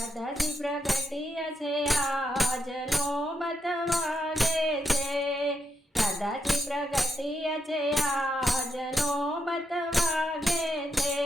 રાધાજી પ્રગટ્યા છે આજનો બતવાગે છે દાદાજી પ્રગટ્યા છે. આજનો બતવાગે છે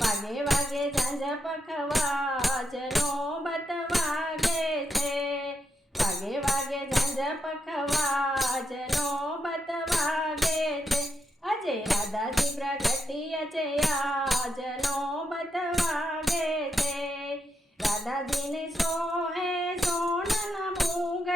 વાગે વાગે ઝાંઝ પખવાજનો બતવાગે છે. વાગે વાગે ઝાંઝ પખવાજનો બતવાગે છે. આજે દાદાજી પ્રગટ્યા છે આજનો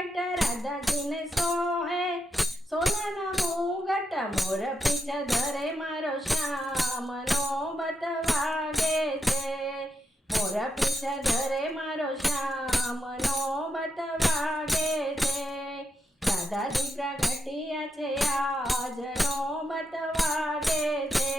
મુગટ રાધાજીને સોહે. સોનાના મુગટ મોર પીછ ધરે મારો શ્યામનો બતવાગે છે. મોર પીછ ધરે મારો શ્યામનો બતવાગે છે. દાદાજી પ્રગટ્યા છે આજનો બતવાગે છે.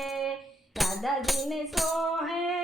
દાદાજીને સોહે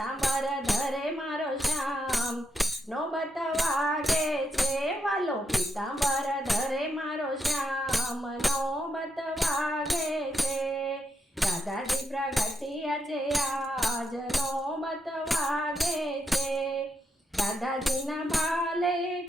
સાડી ધરે મારો શ્યામ. નો બતવાગે છે વાલો. પીતાંબર ધરે મારો શ્યામ. નો બતવાગે છે. દાદાજી પ્રગટ્યા છે આજનો બતવાગે છે. દાદાજીના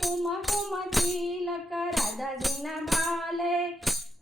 કુમ કુમ તિલક. રાધાજીના ભાલે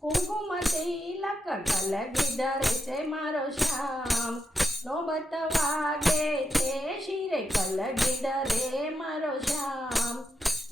કુમકુમ તિલક. કલ ગીધરે છે મારો શ્યામ. નો બતવાગે છે શિરે કલગી ધરે મારો શ્યામ.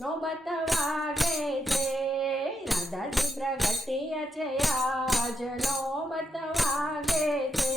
નો બતવાગે છે રાધાજી પ્રગટ્યા છે આજનો બતવાગે છે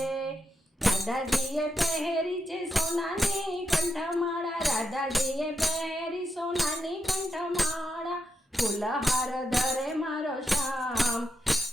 રાધાજીએ પહેરી છે સોનાની કંઠમાળા. રાધાજીએ પહેરી સોનાની કંઠમાળા. ફૂલહાર ધરે મારો શ્યામ.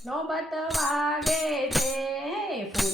નો બતવાગે છે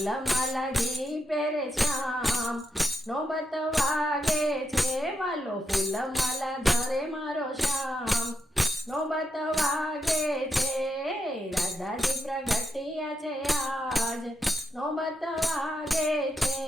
ફૂલમાલાજી પહેરે શ્યામ. નોબત વાગે છે વાલો ફૂલમાલા ધરે મારો શ્યામ. નોબત વાગે છે રાધાજી પ્રગટ્યા છે આજ. નોબત વાગે છે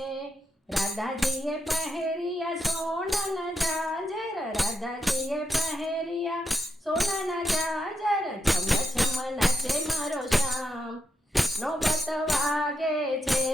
રાધાજીએ પહેરિયા સોનાના જાજર. રાધાજીએ પહેરિયા સોનાના જાજર. છમ છમ નાચે મારો શ્યામ. નો બતવાગે છે,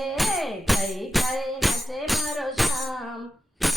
થઈ થઈ નાચે મારો શામ.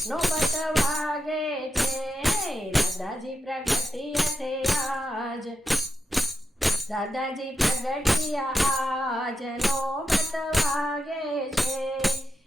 નો બતવાગે છે, દાદાજી પ્રગટ્યા છે આજ. દાદાજી પ્રગટ્યા આજ. નોબત બતવાગે છે,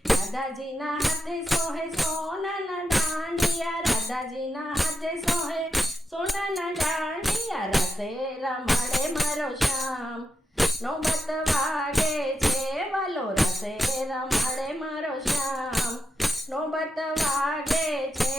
દાદાજીના હાથે સોહે સોનાના દાંડિયા. રાધાજીના હાથે સોહે સોનાના દાંડિયા. રાતે રમાડે મારો શ્યામ નો બતવાગે છે વાલો રસે રમાડે મારો શ્યામ. નો બતવાગે છે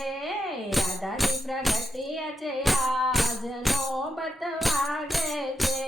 રાધાની પ્રગટ્યા છે આજ. નોબત વાગે છે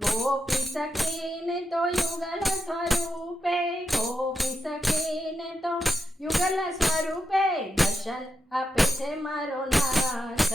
ગોપી સખીને તો યુગલ સ્વરૂપે, ગોપી સખીને તો યુગલ સ્વરૂપે દર્શન આપે છે મારો નાથ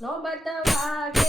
નો બતવાગે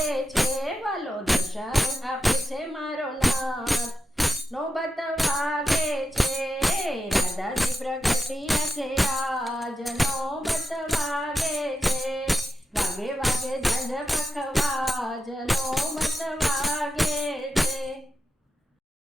દાદાજી પ્રગતિ છે આજનો બત વાગે છે વાગે વાગે ધજ પખવાજનો બત વાગે